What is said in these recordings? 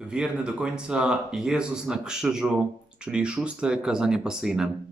Wierny do końca Jezus na krzyżu, czyli szóste kazanie pasyjne.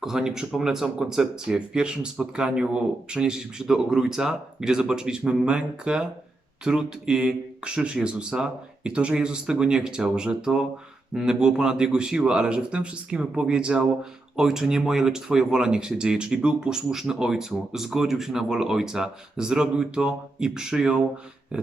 Kochani, przypomnę całą koncepcję. W pierwszym spotkaniu przenieśliśmy się do Ogrójca, gdzie zobaczyliśmy mękę, trud i krzyż Jezusa i to, że Jezus tego nie chciał, że to było ponad Jego siłę, ale że w tym wszystkim powiedział Ojcze, nie moje, lecz Twoja wola niech się dzieje, czyli był posłuszny Ojcu, zgodził się na wolę Ojca, zrobił to i przyjął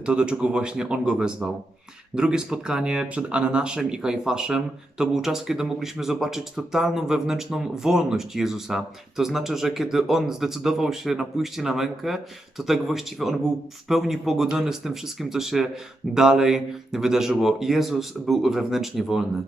to, do czego właśnie On go wezwał. Drugie spotkanie przed Ananaszem i Kajfaszem to był czas, kiedy mogliśmy zobaczyć totalną wewnętrzną wolność Jezusa. To znaczy, że kiedy On zdecydował się na pójście na mękę, to tak właściwie On był w pełni pogodzony z tym wszystkim, co się dalej wydarzyło. Jezus był wewnętrznie wolny.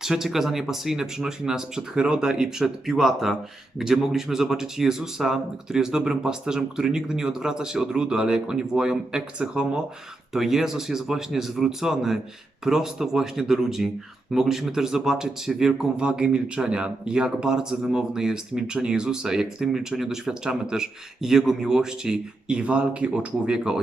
Trzecie kazanie pasyjne przynosi nas przed Heroda i przed Piłata, gdzie mogliśmy zobaczyć Jezusa, który jest dobrym pasterzem, który nigdy nie odwraca się od ludu, ale jak oni wołają ecce homo, to Jezus jest właśnie zwrócony prosto właśnie do ludzi. Mogliśmy też zobaczyć wielką wagę milczenia, jak bardzo wymowne jest milczenie Jezusa, jak w tym milczeniu doświadczamy też Jego miłości i walki o człowieka, o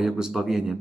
Jego zbawienie.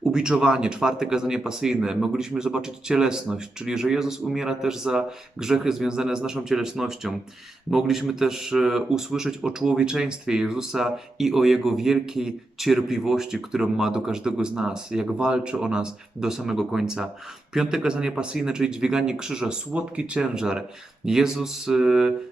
Ubiczowanie, czwarte kazanie pasyjne, mogliśmy zobaczyć cielesność, czyli że Jezus umiera też za grzechy związane z naszą cielesnością. Mogliśmy też e, usłyszeć o człowieczeństwie Jezusa i o Jego wielkiej cierpliwości, którą ma do każdego z nas, jak walczy o nas do samego końca. Piąte kazanie pasyjne, czyli dźwiganie krzyża, słodki ciężar. Jezus e,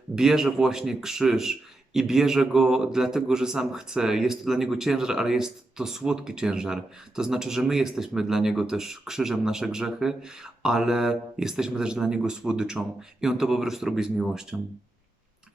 bierze właśnie krzyż i bierze go dlatego, że sam chce. Jest to dla niego ciężar, ale jest to słodki ciężar. To znaczy, że my jesteśmy dla niego też krzyżem nasze grzechy, ale jesteśmy też dla niego słodyczą. I on to po prostu robi z miłością.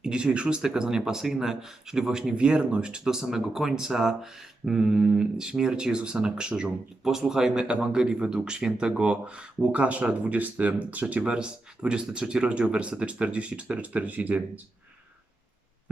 I dzisiaj szóste kazanie pasyjne, czyli właśnie wierność do samego końca mm, śmierci Jezusa na krzyżu. Posłuchajmy Ewangelii według świętego Łukasza, 23, wers, 23 rozdział, wersety 44-49.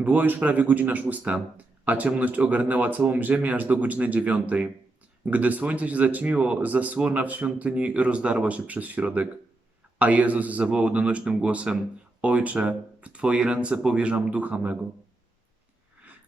Było już prawie godzina szósta, a ciemność ogarnęła całą ziemię aż do godziny dziewiątej. Gdy słońce się zaćmiło, zasłona w świątyni rozdarła się przez środek. A Jezus zawołał donośnym głosem: Ojcze, w Twoje ręce powierzam ducha mego.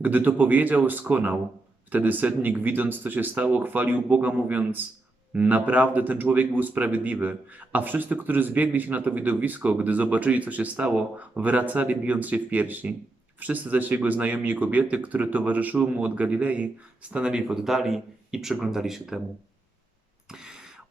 Gdy to powiedział, skonał. Wtedy setnik, widząc co się stało, chwalił Boga, mówiąc: Naprawdę ten człowiek był sprawiedliwy. A wszyscy, którzy zbiegli się na to widowisko, gdy zobaczyli, co się stało, wracali, bijąc się w piersi. Wszyscy zaś jego znajomi i kobiety, które towarzyszyły mu od Galilei, stanęli w oddali i przyglądali się temu.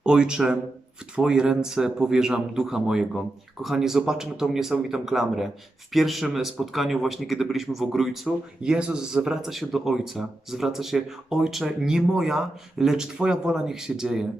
Ojcze, w Twoje ręce powierzam ducha mojego. Kochani, zobaczmy tą niesamowitą klamrę. W pierwszym spotkaniu, właśnie kiedy byliśmy w Ogrójcu, Jezus zwraca się do Ojca. Zwraca się, Ojcze, nie moja, lecz Twoja wola niech się dzieje.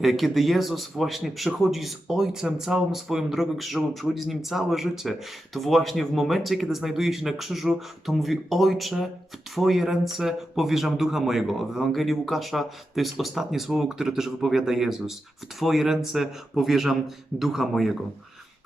E, Kiedy Jezus właśnie przychodzi z Ojcem całą swoją drogę krzyżową, przychodzi z Nim całe życie, to właśnie w momencie, kiedy znajduje się na krzyżu, to mówi Ojcze, w Twoje ręce powierzam ducha mojego. W Ewangelii Łukasza to jest ostatnie słowo, które też wypowiada Jezus. W Twoje ręce powierzam ducha mojego.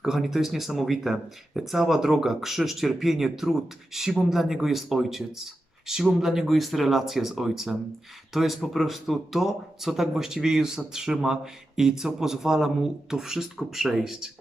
Kochani, to jest niesamowite. Cała droga, krzyż, cierpienie, trud, siłą dla Niego jest Ojciec. Siłą dla Niego jest relacja z Ojcem. To jest po prostu to, co tak właściwie Jezusa trzyma i co pozwala Mu to wszystko przejść.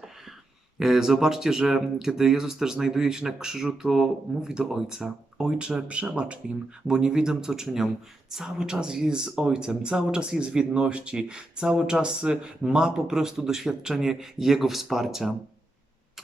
E, Zobaczcie, że kiedy Jezus też znajduje się na krzyżu, to mówi do Ojca: Ojcze, przebacz im, bo nie wiedzą, co czynią. Cały czas jest z Ojcem, cały czas jest w jedności, cały czas y, ma po prostu doświadczenie Jego wsparcia.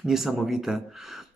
Niesamowite.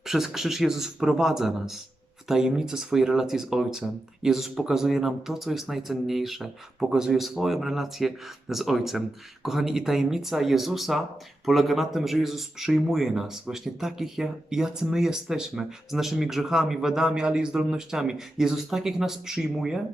Przez krzyż Jezus wprowadza nas w tajemnicę swojej relacji z Ojcem. Jezus pokazuje nam to, co jest najcenniejsze, pokazuje swoją relację z Ojcem. Kochani, i tajemnica Jezusa polega na tym, że Jezus przyjmuje nas, właśnie takich, ja- jacy my jesteśmy, z naszymi grzechami, wadami, ale i zdolnościami. Jezus takich nas przyjmuje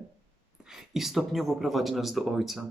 i stopniowo prowadzi nas do Ojca.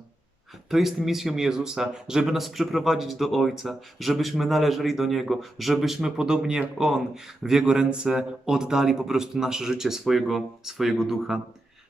To jest misją Jezusa, żeby nas przyprowadzić do Ojca, żebyśmy należeli do Niego, żebyśmy podobnie jak On w Jego ręce oddali po prostu nasze życie, swojego, swojego ducha.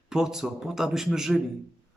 Po co? Po to, abyśmy żyli,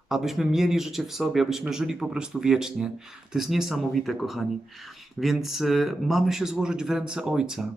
abyśmy mieli życie w sobie, abyśmy żyli po prostu wiecznie. To jest niesamowite, kochani. Więc y, mamy się złożyć w ręce Ojca.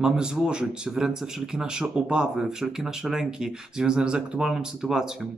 Mamy złożyć w ręce wszelkie nasze obawy, wszelkie nasze lęki związane z aktualną sytuacją.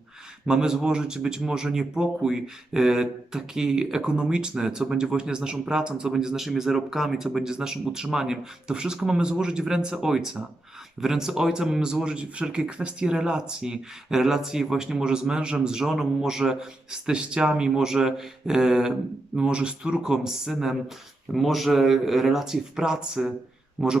Mamy złożyć być może niepokój e, taki ekonomiczny, co będzie właśnie z naszą pracą, co będzie z naszymi zarobkami, co będzie z naszym utrzymaniem. To wszystko mamy złożyć w ręce Ojca. W ręce Ojca mamy złożyć wszelkie kwestie relacji. Relacji właśnie może z mężem, z żoną, może z teściami, może, e, może z córką, z synem, może relacje w pracy, może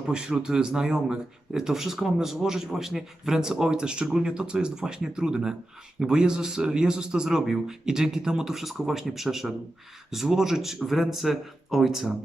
pośród znajomych. To wszystko mamy złożyć właśnie w ręce Ojca, szczególnie to, co jest właśnie trudne. Bo Jezus, Jezus to zrobił i dzięki temu to wszystko właśnie przeszedł. Złożyć w ręce Ojca.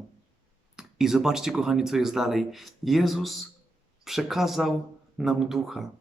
I zobaczcie, kochani, co jest dalej. Jezus przekazał nam ducha.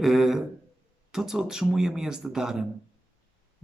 E, To, co otrzymujemy, jest darem.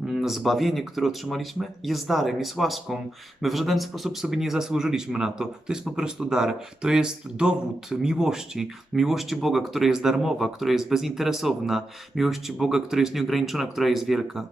Mm, Zbawienie, które otrzymaliśmy, jest darem, jest łaską. My w żaden sposób sobie nie zasłużyliśmy na to. To jest po prostu dar. To jest dowód miłości, miłości Boga, która jest darmowa, która jest bezinteresowna, miłości Boga, która jest nieograniczona, która jest wielka.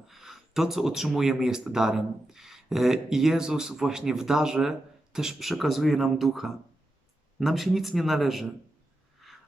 To, co otrzymujemy, jest darem. E, I Jezus właśnie w darze też przekazuje nam ducha. Nam się nic nie należy,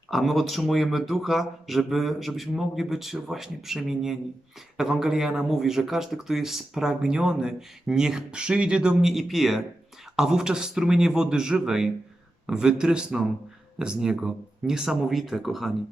a my otrzymujemy ducha, żeby, żebyśmy mogli być właśnie przemienieni. Ewangelia Jana mówi, że każdy, kto jest spragniony, niech przyjdzie do mnie i pije, a wówczas strumienie wody żywej wytrysną z niego. Niesamowite, kochani.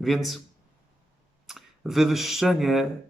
Więc wywyższenie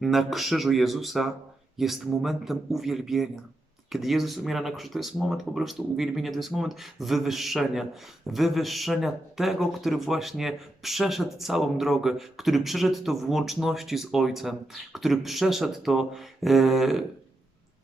na krzyżu Jezusa jest momentem uwielbienia. Kiedy Jezus umiera na krzyżu, to jest moment po prostu uwielbienia, to jest moment wywyższenia. Wywyższenia tego, który właśnie przeszedł całą drogę, który przeszedł to w łączności z Ojcem, który przeszedł to e,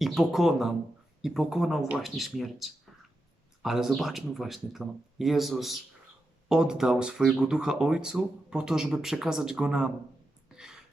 i pokonał, i pokonał właśnie śmierć. Ale zobaczmy właśnie to. Jezus oddał swojego ducha Ojcu po to, żeby przekazać go nam.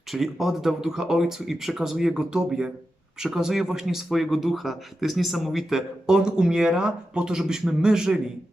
Czyli oddał ducha Ojcu i przekazuje go Tobie. Przekazuje właśnie swojego ducha. To jest niesamowite. On umiera po to, żebyśmy my żyli.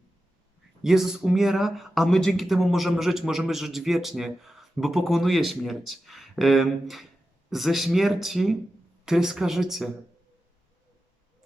Jezus umiera, a my dzięki temu możemy żyć, możemy żyć wiecznie, bo pokonuje śmierć. Ze śmierci tryska życie.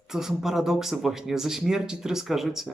To są paradoksy właśnie. Ze śmierci tryska życie.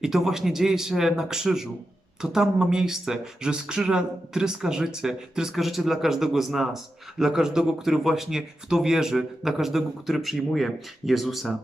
I to właśnie dzieje się na krzyżu. To tam ma miejsce, że z krzyża tryska życie, tryska życie dla każdego z nas, dla każdego, który właśnie w to wierzy, dla każdego, który przyjmuje Jezusa.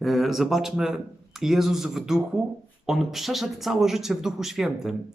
E, Zobaczmy, Jezus w duchu, on przeszedł całe życie w duchu świętym.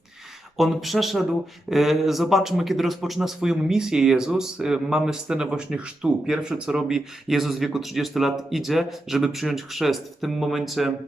On przeszedł, e, zobaczmy, kiedy rozpoczyna swoją misję Jezus, e, mamy scenę właśnie chrztu. Pierwsze, co robi Jezus w wieku 30 lat, idzie, żeby przyjąć chrzest. W tym momencie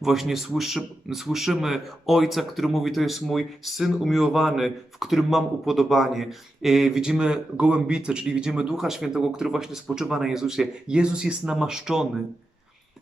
Właśnie słyszy, słyszymy Ojca, który mówi: To jest mój syn umiłowany, w którym mam upodobanie. E, Widzimy gołębicę, czyli widzimy Ducha Świętego, który właśnie spoczywa na Jezusie. Jezus jest namaszczony.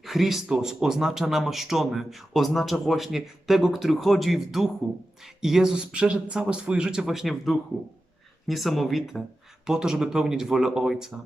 Chrystus oznacza namaszczony, oznacza właśnie tego, który chodzi w duchu. I Jezus przeszedł całe swoje życie właśnie w duchu. Niesamowite. Po to, żeby pełnić wolę Ojca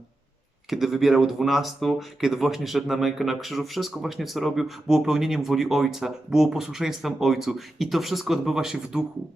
kiedy wybierał dwunastu, kiedy właśnie szedł na mękę na krzyżu, wszystko właśnie co robił było pełnieniem woli Ojca, było posłuszeństwem Ojcu i to wszystko odbywa się w duchu.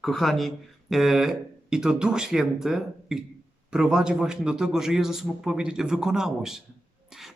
Kochani, e, i to Duch Święty prowadzi właśnie do tego, że Jezus mógł powiedzieć, wykonało się.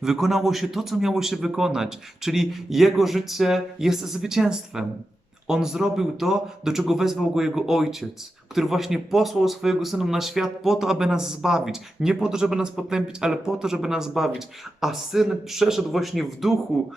Wykonało się to, co miało się wykonać, czyli Jego życie jest zwycięstwem. On zrobił to, do czego wezwał go jego ojciec, który właśnie posłał swojego syna na świat po to, aby nas zbawić. Nie po to, żeby nas potępić, ale po to, żeby nas zbawić. A syn przeszedł właśnie w duchu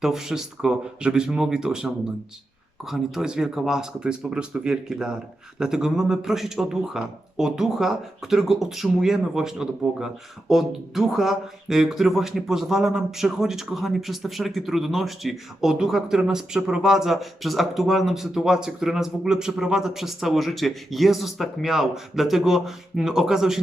to wszystko, żebyśmy mogli to osiągnąć. Kochani, to jest wielka łaska, to jest po prostu wielki dar. Dlatego my mamy prosić o ducha, o ducha, którego otrzymujemy właśnie od Boga, o ducha, y, który właśnie pozwala nam przechodzić, kochani, przez te wszelkie trudności, o ducha, który nas przeprowadza przez aktualną sytuację, który nas w ogóle przeprowadza przez całe życie. Jezus tak miał, dlatego mm, okazał się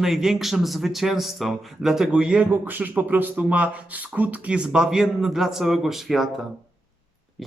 największym zwycięzcą, dlatego Jego krzyż po prostu ma skutki zbawienne dla całego świata.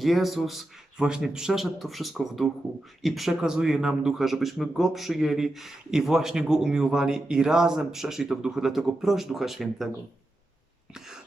Jezus właśnie przeszedł to wszystko w duchu i przekazuje nam ducha, żebyśmy go przyjęli i właśnie go umiłowali i razem przeszli to w duchu. Dlatego proś Ducha Świętego.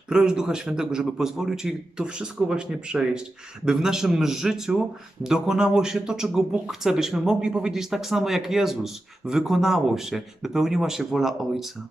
Proś Ducha Świętego, żeby pozwolił Ci to wszystko właśnie przejść, by w naszym życiu dokonało się to, czego Bóg chce, byśmy mogli powiedzieć tak samo jak Jezus. Wykonało się, wypełniła się wola Ojca.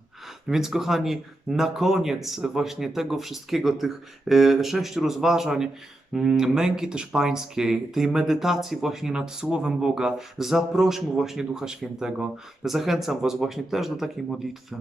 Więc kochani, na koniec właśnie tego wszystkiego, tych e, sześciu rozważań, męki też pańskiej, tej medytacji właśnie nad Słowem Boga, zaprośmy właśnie Ducha Świętego. Zachęcam Was właśnie też do takiej modlitwy.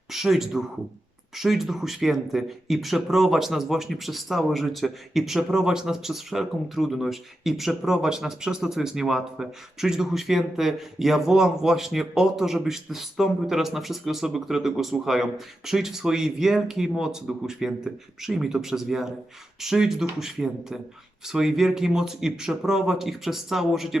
Przyjdź Duchu. Przyjdź Duchu Święty i przeprowadź nas właśnie przez całe życie i przeprowadź nas przez wszelką trudność i przeprowadź nas przez to, co jest niełatwe. Przyjdź Duchu Święty, ja wołam właśnie o to, żebyś Ty wstąpił teraz na wszystkie osoby, które tego słuchają. Przyjdź w swojej wielkiej mocy, Duchu Święty. Przyjmij to przez wiarę. Przyjdź, Duchu Święty, w swojej wielkiej mocy i przeprowadź ich przez całe życie,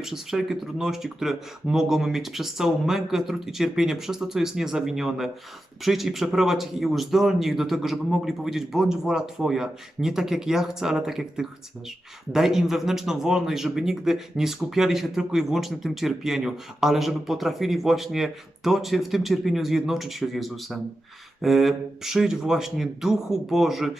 przez wszelkie trudności, które mogą mieć, przez całą mękę, trud i cierpienie, przez to, co jest niezawinione. Przyjdź i przeprowadź ich i uzdolnij ich do tego, żeby mogli powiedzieć, bądź wola Twoja, nie tak jak ja chcę, ale tak jak Ty chcesz. Daj im wewnętrzną wolność, żeby nigdy nie skupiali się tylko i wyłącznie w tym cierpieniu, ale żeby potrafili właśnie to, w tym cierpieniu zjednoczyć się z Jezusem. E, Przyjdź właśnie Duchu Boży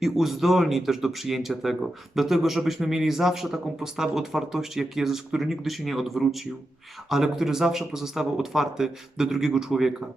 i uzdolnij też do przyjęcia tego, do tego, żebyśmy mieli zawsze taką postawę otwartości jak Jezus, który nigdy się nie odwrócił, ale który zawsze pozostawał otwarty do drugiego człowieka.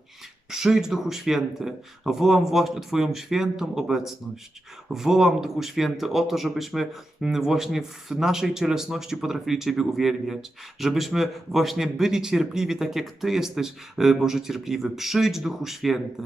Przyjdź Duchu Święty, wołam właśnie Twoją świętą obecność. Wołam Duchu Święty o to, żebyśmy właśnie w naszej cielesności potrafili Ciebie uwielbiać, żebyśmy właśnie byli cierpliwi, tak jak Ty jesteś, e, Boże, cierpliwy. Przyjdź Duchu Święty,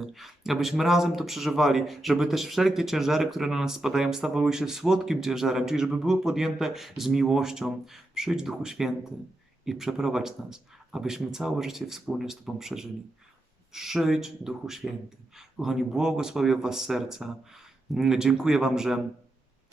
abyśmy razem to przeżywali, żeby też wszelkie ciężary, które na nas spadają, stawały się słodkim ciężarem, czyli żeby były podjęte z miłością. Przyjdź Duchu Święty i przeprowadź nas, abyśmy całe życie wspólnie z Tobą przeżyli. Przyjdź Duchu Święty. Kochani, błogosławię Was serca. Dziękuję Wam, że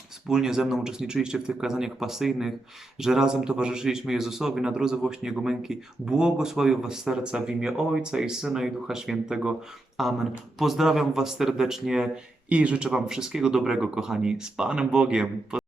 wspólnie ze mną uczestniczyliście w tych kazaniach pasyjnych, że razem towarzyszyliśmy Jezusowi na drodze właśnie Jego męki. Błogosławię Was serca w imię Ojca i Syna i Ducha Świętego. Amen. Pozdrawiam Was serdecznie i życzę Wam wszystkiego dobrego, kochani. Z Panem Bogiem.